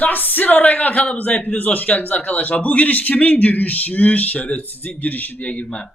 Casino Regal kanalımıza hepiniz hoş geldiniz arkadaşlar. Bu giriş kimin girişi? Şerefsizin girişi diye girmem.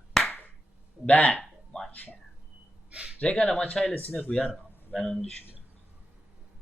Ben maça. Regal'e maç ailesine uyar mı? Ben onu düşünüyorum.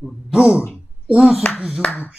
Ben 18 yıllık.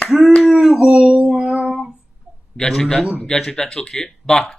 Gerçekten gerçekten çok iyi. Bak.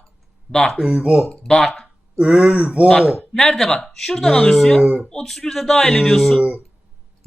Bak. Eyvah. Bak. Eyvah. Bak. Nerede bak? Şuradan alıyorsun ya. 31'de dahil ediyorsun.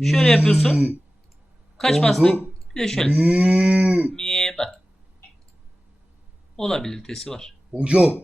Şöyle yapıyorsun. Kaç bastın? Bir de şöyle. Hmm. Mi bak. Olabilitesi var. Hocam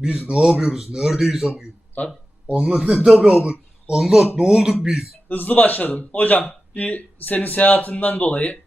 biz ne yapıyoruz? Neredeyiz ama? Tabii. Anlat ne tabi abi. Anlat ne olduk biz? Hızlı başladın. Hocam bir senin seyahatinden dolayı.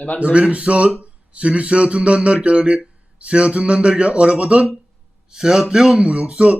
E ben Ya de- benim saat senin seyahatinden derken hani seyahatinden derken arabadan seyahat Leon mu yoksa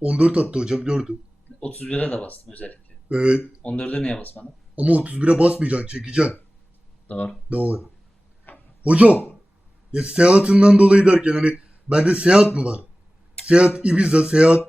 14 attı hocam gördüm. 31'e de bastım özellikle. Evet 14'e niye basmadın? ama 31'e basmayacaksın çekeceksin. Doğru. Doğru. Hocam ya seyahatinden dolayı derken hani bende seyahat mı var? Seyahat Ibiza, seyahat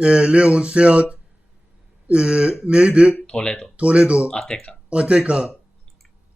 e, Leon, seyahat e, neydi? Toledo. Toledo, Ateka. Ateca,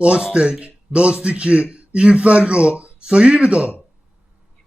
Aztek, Dust 2, Inferno. Sayayım mı daha?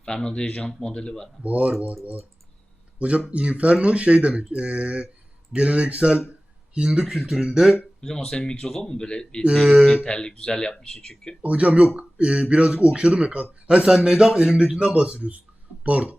Fernando de Jant modeli var. Var var var. Hocam Inferno şey demek. e, geleneksel Hindu kültüründe Hocam o senin mikrofon mu böyle bir Ee, telli güzel yapmışsın çünkü. hocam yok e, birazcık okşadım ya kan. Ha sen neyden elimdekinden bahsediyorsun? Pardon.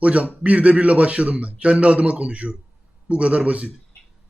Hocam bir de birle başladım ben. Kendi adıma konuşuyorum. Bu kadar basit.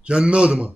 Kendi adıma.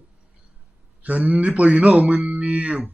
Kendi payına amınıyım.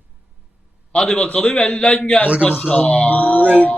Hadi bakalım elden gel Hadi paşa. bakalım.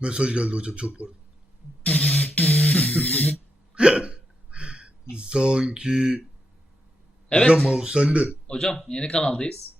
Mesaj geldi hocam çok pardon. Sanki. Evet. Hocam mouse sende. Hocam yeni kanaldayız.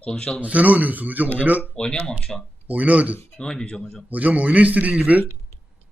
Konuşalım hocam. Sen oynuyorsun hocam. Hocam Oyna. oynayamam şu an. Oyna hadi. Ne oynayacağım hocam? Hocam oyna istediğin gibi.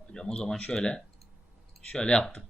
Hocam o zaman şöyle. Şöyle yaptım.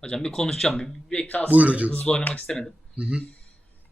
Hocam bir konuşacağım. Bir, bir, kalsın. Buyur hocam. Hızlı oynamak istemedim. Hı hı.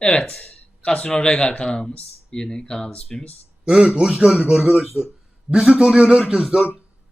Evet. Casino Regal kanalımız. Yeni kanal ismimiz. Evet hoş geldik arkadaşlar. Bizi tanıyan herkesten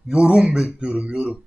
yorum bekliyorum yorum.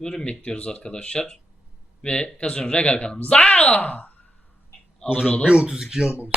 Yorum bekliyoruz arkadaşlar. Ve Casino Regal kanalımıza abone Hocam olun. bir 32 almamış.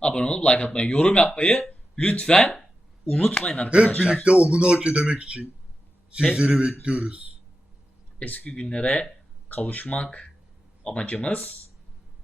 Abone olup like atmayı, yorum yapmayı lütfen unutmayın arkadaşlar. Hep birlikte omunu hak demek için sizleri bekliyoruz. Eski günlere kavuşmak amacımız.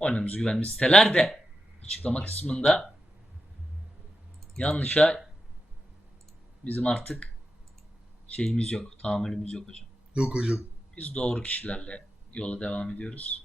Oynadığımız güvenli sitelerde açıklama kısmında yanlışa bizim artık şeyimiz yok, tahammülümüz yok hocam. Yok hocam. Biz doğru kişilerle yola devam ediyoruz.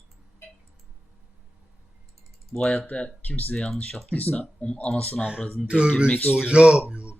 Bu hayatta kim size yanlış yaptıysa onun anasını avradını diye Tövbe girmek istiyorum. hocam yok.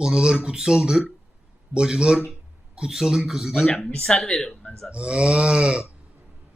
Analar kutsaldır. Bacılar kutsalın kızıdır. Hocam misal veriyorum ben zaten. Ha.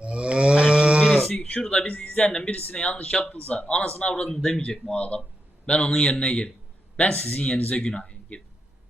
Ha. şimdi birisi şurada bizi izleyenler birisine yanlış yaptıysa anasını avradını demeyecek mi o adam? Ben onun yerine girdim. Ben sizin yerinize günah girdim.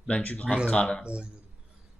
Ben çünkü Aynen, aynen.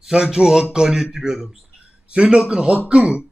Sen çok hakkaniyetli bir adamsın. Senin hakkın hakkı mı?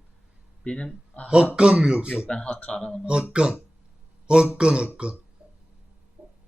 Benim ah, Hakkan mı yoksa? yok ben hak kahramanım. Hakkan. Hakkan hakkan.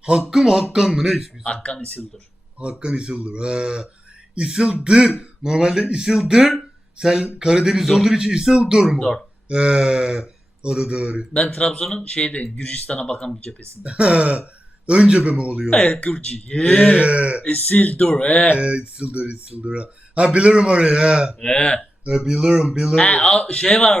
Hakkı mı hakkan mı ne ismi? Hakkan Isildur. Hakkan Isildur. Ha. Isildur. Normalde Isildur. Sen Karadeniz Dur. olduğun için Isildur mu? Dur. He. O da doğru. Ben Trabzon'un şeyde Gürcistan'a bakan bir cephesinde. Ön cephe mi oluyor? Evet Gürcü. Yeah. Isildur. Eh. Ee, Isildur Isildur. ha. Bilirim orayı ha. Eh. Ha, bilirim bilirim. Ha, o şey var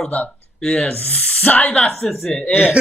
orada. Ee, Say bahsesi. Ee,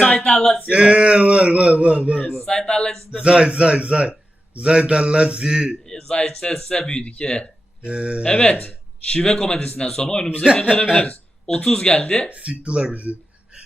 say tarlası var. Ee, var var var var. Ee, var. Say tarlasında. Zay zay zay. Zay darlazi. Ee, Zay sesse büyüdük. Ee. Ee, Evet. Şive komedisinden sonra oyunumuza geri dönebiliriz. 30 geldi. Siktiler bizi.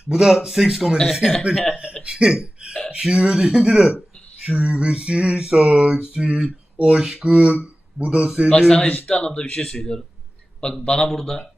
Bu da seks komedisi. Şive değildi de. Şivesi sensin aşkın. Bu da senin. Bak sana ciddi anlamda bir şey söylüyorum. Bak bana burada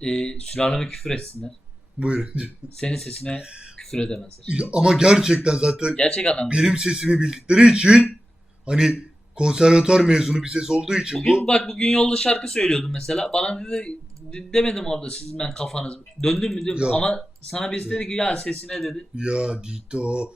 e, sülaleme küfür etsinler. Buyurun. Senin sesine küfür edemezler. Ya Ama gerçekten zaten Gerçek anlamda. benim sesimi bildikleri için hani konservatuar mezunu bir ses olduğu için Bugün bu bak bugün yolda şarkı söylüyordum mesela. Bana dedi de- demedim orada sizin ben kafanız. Döndüm mü Yok. ama sana birisi dedi ki ya sesine dedi. ya Dido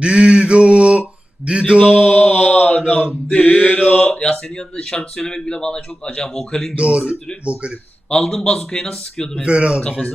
Dido Dido anam Dido Ya senin yanında şarkı söylemek bile bana çok acayip vokalin gibi Doğru hissettiriyor. vokali Aldım bazukayı nasıl sıkıyordum herifin fena bir şey.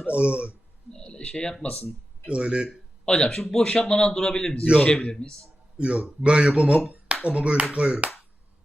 Öyle şey yapmasın. Öyle Hocam şu boş yapmadan durabilir miyiz? Yok. Yaşayabilir miyiz? yok ben yapamam ama böyle kayarım.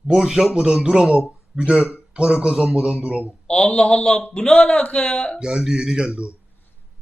Boş yapmadan duramam. Bir de para kazanmadan duramam. Allah Allah bu ne alaka ya? Geldi yeni geldi o.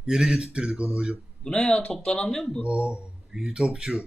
Yeni getirttirdik onu hocam. Bu ne ya toptan anlıyor musun? Aa, iyi topçu.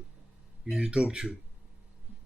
İyi topçu.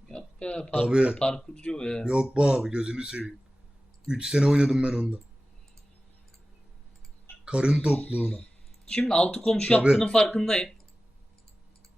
Yok be Tabii. parkur, parkurcu be. Yok be abi gözünü seveyim. 3 sene oynadım ben onda. Karın tokluğuna. Şimdi altı komşu Tabii. yaptığının farkındayım.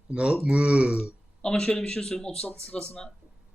Ne mı? Ama şöyle bir şey söyleyeyim 36 sırasına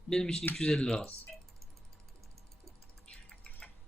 benim için 250 lira az.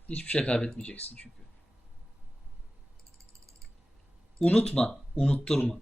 Hiçbir şey kaybetmeyeceksin çünkü. Unutma, unutturma.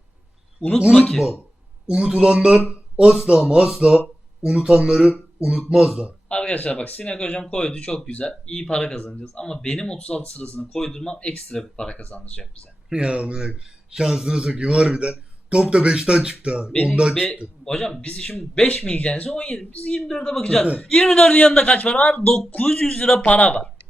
Unutma ki. Unutma. Unutulanlar asla ama asla unutanları unutmazlar. Arkadaşlar bak Sinek hocam koydu çok güzel. İyi para kazanacağız ama benim 36 sırasını koydurmam ekstra bir para kazandıracak bize. Ya bırak. Şansına sokayım harbiden. Top da 5'ten çıktı ha. Benim Ondan be- çıktı. hocam biz şimdi 5 mi ilgilenirse 17. Biz 24'e bakacağız. 24'ün yanında kaç para var? 900 lira para var.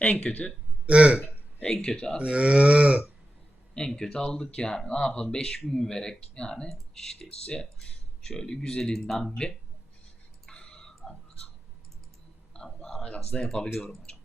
En kötü. Evet. En kötü abi. Ee, En kötü aldık yani. Ne yapalım 5000 mi verek yani işte ise şöyle güzelinden bir Hadi bakalım. Ara gazda yapabiliyorum hocam.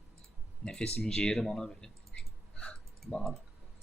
Nefesim ciğerim ona böyle. Bana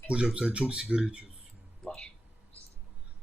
hocam sen çok sigara içiyorsun. var.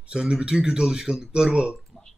Sende bütün kötü alışkanlıklar var. Var.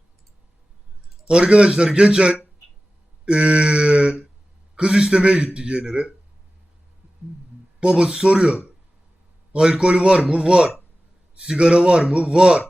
Arkadaşlar geçen ee, kız istemeye gitti yeğenere. Babası soruyor. Alkol var mı? Var. Sigara var mı? Var.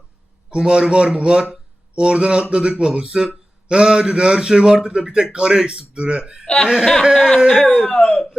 Kumar var mı? Var. Oradan atladık babası. Ha dedi her şey vardır da bir tek kara eksiktir he.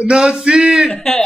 Nasıl?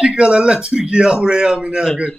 Şikalarla Türkiye buraya amına koy.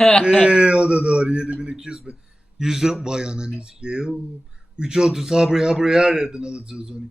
Eee o da doğru 7200 bin. 100 lira vay ananı sikeyim. 3.30 ha buraya ha buraya her yerden alacağız onu.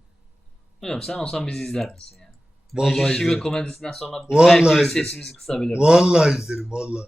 Hocam sen olsan bizi izler misin ya? Vallahi şive izlerim. komedisinden sonra Vallahi belki izlerim. sesimizi kısabilir. Vallahi izlerim vallahi.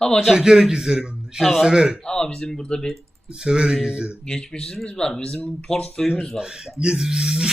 Ama hocam Çekerek izlerim hem de. Şey ama, severek. ama bizim burada bir Severek e, izlerim. geçmişimiz var. Bizim portföyümüz var. Yes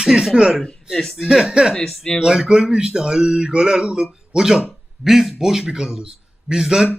var. Esniyebiliriz, esniyebiliriz. Alkol mü işte? Alkol aldım. Hocam biz boş bir kanalız. Bizden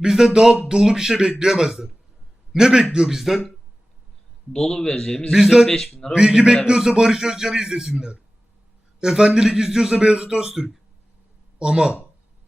bizden daha dolu bir şey bekleyemezler. Ne bekliyor bizden? Dolu vereceğimiz Bizden işte 5000 lira. Bilgi 10.000 lira bekliyorsa Barış Özcan'ı izlesinler. Efendilik istiyorsa Beyazıt Öztürk. Ama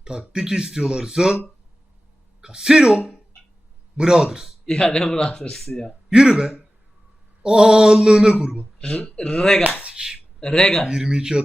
taktik istiyorlarsa Casino Brothers. Ya ne bırakırsın ya. Yürü be. Allah'ına kurban. R- Rega. Rega. 22 at.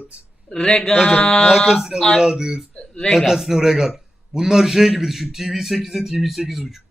Rega. Hocam Hakasino Brothers. Rega. Hakasino Regal. Bunlar şey gibi düşün. TV8'de TV8 buçuk.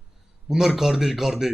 Bunlar kardeş kardeş.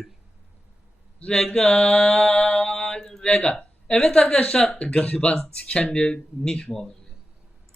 Regal. Regal. Evet arkadaşlar. Gariban kendi nick mi olur? ya?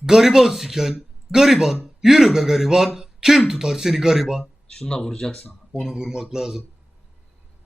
Gariban siken. Gariban. Yürü be gariban. Kim tutar seni gariban? Şununla vuracaksın. Onu vurmak lazım.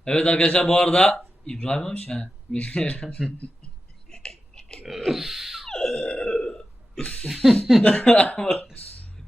Evet arkadaşlar bu arada İbrahim olmuş ha.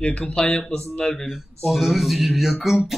Yakın pan yapmasınlar benim. Ananız gibi yakın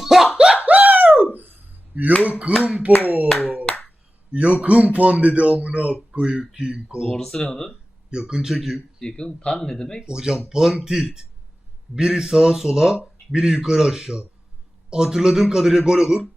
Yakın po. Yakın pan dedi amına koyayım Kong. Doğrusu ne onun? Yakın çekim. Yakın pan ne demek? Hocam pan tilt. Biri sağa sola, biri yukarı aşağı. Hatırladığım kadarıyla gol olur.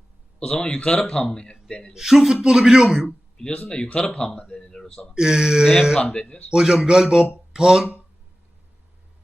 O zaman yukarı pan mı denilir? Şu futbolu biliyor muyum? Biliyorsun da yukarı pan mı denilir o zaman? Ee, Neye pan denir? hocam galiba pan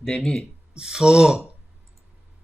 Demi. sağa.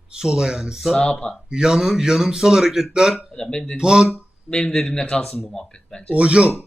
Sola yani. Sa- Sağ pan. yanı, yanımsal hareketler. Hocam benim dediğim, Pan. benim dediğimle kalsın bu muhabbet bence. Hocam.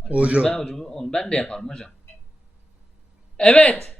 hocam. Ben, hocam onu ben de yaparım hocam. Evet.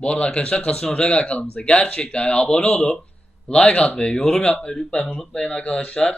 Bu arada arkadaşlar Kasino Regal kanalımıza gerçekten abone olup like atmayı, yorum yapmayı lütfen unutmayın arkadaşlar.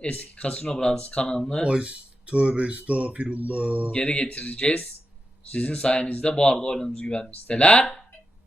Eski Casino Brothers kanalını Ay tövbe estağfirullah. geri getireceğiz. Sizin sayenizde bu arada oynadığımız güvenli siteler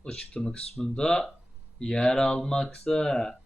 açıklama kısmında yer almakta.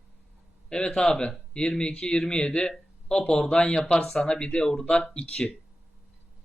Evet abi 22 27 hop oradan yapar sana bir de oradan 2.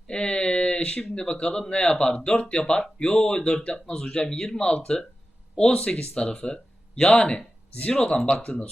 Eee şimdi bakalım ne yapar? 4 yapar. Yo 4 yapmaz hocam. 26 18 tarafı. Yani zero'dan baktığında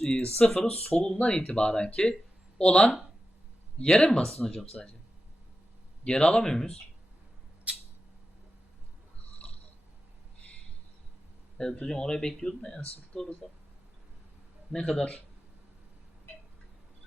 e, sıfırın solundan itibaren ki olan yere mi bassın hocam sadece? Geri alamıyor muyuz? Evet hocam orayı bekliyordum da yani sıktı orada. Ne kadar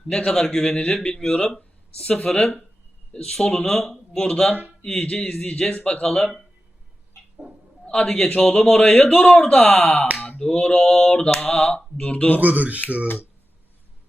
ne kadar güvenilir bilmiyorum. Sıfırın solunu buradan iyice izleyeceğiz bakalım. Hadi geç oğlum orayı. Dur orada. Dur orada. Bu Durdu. kadar işte be.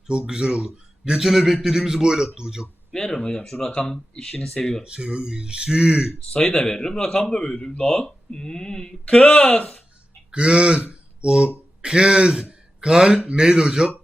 Çok güzel oldu. Geçene beklediğimizi bu el attı hocam. Veririm hocam. Şu rakam işini seviyorum. Seviyor iyisi. Sayı da veririm, rakam da veririm lan. Hmm, kız. Kız. O kız. Kal neydi hocam?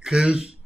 Kız.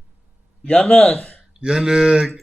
Yanık. Yanık.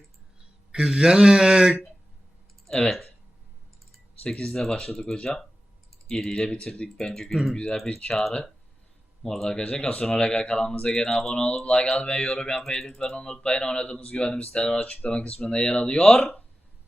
Kız yanık. Evet. 8'de başladık hocam. 7 ile bitirdik bence günün Hı. güzel bir karı. Bu arada arkadaşlar kasyon olarak kanalımıza gene abone olup like atmayı yorum yapmayı lütfen unutmayın. Oynadığımız güvenli siteler açıklama kısmında yer alıyor.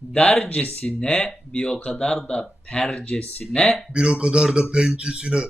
Dercesine bir o kadar da percesine Bir o kadar da pençesine.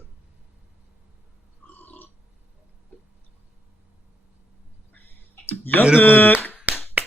yanık.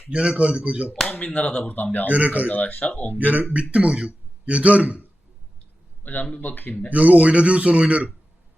Gene kaydık hocam. 10 bin lira da buradan bir Gene aldık kaydık. arkadaşlar. 10 bin. Gene bitti mi hocam? Yeter mi? Hocam bir bakayım bir. Ya oyna diyorsan oynarım.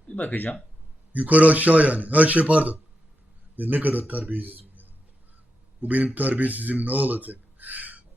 Bir bakacağım. Yukarı aşağı yani. Her şey pardon. Ya ne kadar terbiyesizim ya. Bu benim terbiyesizliğim ne olacak?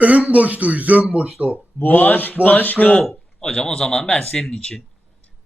En baştayız en başta. Bu aşk başka. Hocam o zaman ben senin için.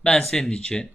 Ben senin için.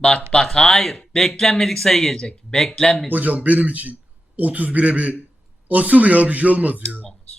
Bak bak hayır. Beklenmedik sayı gelecek. Beklenmedik. Hocam benim için 31'e bir asıl ya bir şey olmaz ya. Olmaz.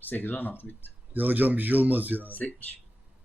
8 16 bitti. Ya hocam bir şey olmaz ya. 8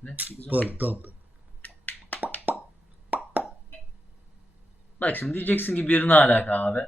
ne? 8 Pardon tamam tamam. Bak şimdi diyeceksin ki bir ne alaka abi?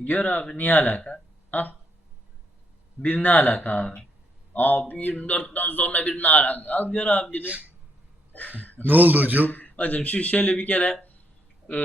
Gör abi niye alaka? Al. Bir ne alaka abi? Abi 24'ten sonra bir ne alaka? Al gör abi biri. Ne oldu hocam? Hocam şu şöyle bir kere e,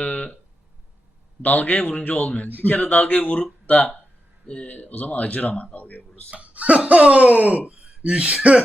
dalgaya vurunca olmuyor. Bir kere dalgaya vurup da e, o zaman acır ama dalgaya vurursan. işte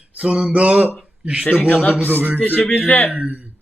sonunda işte Senin bu kadar adamı da pislikleşebildi. benzettim.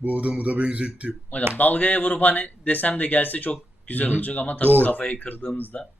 Bu adamı da benzettim. Hocam dalgaya vurup hani desem de gelse çok güzel Hı hı. olacak ama tabii Doğru. kafayı kırdığımızda.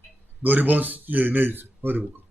Gariban e, neyse. Hadi bakalım.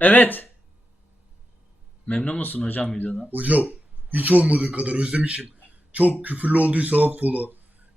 Evet. Memnun musun hocam videodan? Hocam hiç olmadığı kadar özlemişim. Çok küfürlü olduysa affola.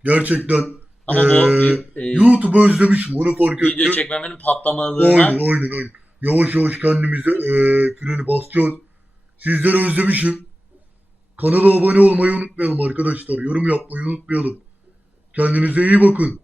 Gerçekten Ama bu Ee, e, YouTube'u özlemişim onu fark ettim. video çekmemenin Aynen patlamalığına aynen aynen. Yavaş yavaş kendimize e, freni basacağız. Sizleri özlemişim. Kanala abone olmayı unutmayalım arkadaşlar. Yorum yapmayı unutmayalım. Kendinize iyi bakın.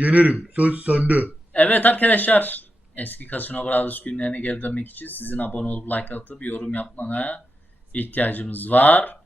Yenerim. Söz sende. Evet arkadaşlar. Eski Casino Brothers günlerine geri dönmek için sizin abone olup like atıp yorum yapmana ihtiyacımız var.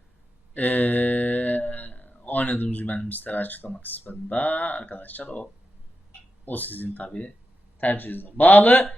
Ee, oynadığımız güvenli açıklama kısmında arkadaşlar o o sizin tabi tercihinize bağlı.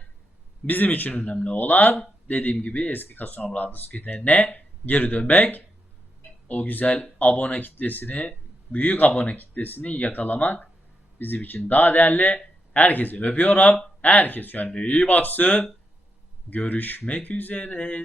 Bizim için önemli olan dediğim gibi eski Brothers günlerine geri dönmek. O güzel abone kitlesini, büyük abone kitlesini yakalamak bizim için daha değerli. Herkesi öpüyorum. Herkes kendine iyi baksın. Görüşmek üzere.